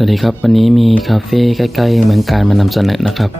สวัสดีครับ วันนี้มีคาเฟ่ใกล้ ๆ เมืองการมานำเสนอนะครับ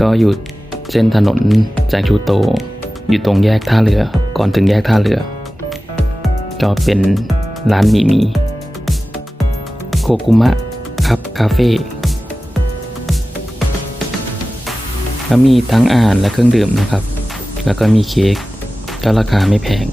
ก็อยู่เส้นถนนแจงชูโต อยู่ตรงแยกท่าเรือก่อนถึงแยกท่าเรือ ก็เป็นร้านมีมีโคกุมะครับคาเฟ่แล้วมีทั้งอาหารและเครื่องดื่มนะครับ แล้วก็มีเค้กก็ราคาไม่แพง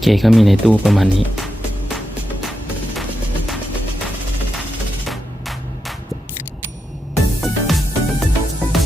เค้กก็มีในตู้ประมาณนี้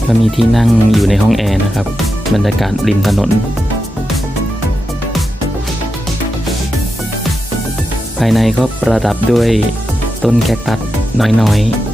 ก็มีที่นั่งอยู่ในห้องแอร์นะครับ บรรยากาศริมถนน ภายในก็ประดับด้วยต้นแคคตัสน้อยๆ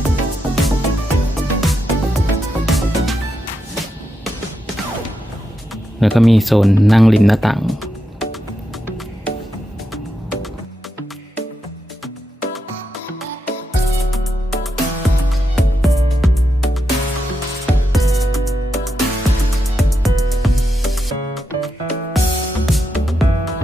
แล้วก็มีโซนนั่งริมหน้าต่าง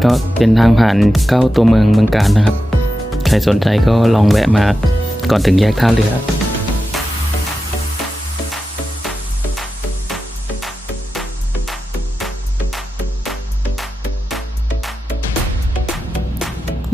ก็เป็นทางผ่านเข้าตัวเมืองเมืองการนะครับ ใครสนใจก็ลองแวะมาก่อนถึงแยกท่าเรือ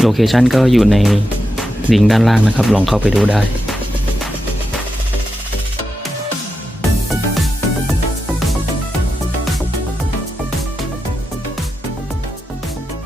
โลเคชันก็อยู่ในลิงก์ด้านล่างนะครับ ลองเข้าไปดูได้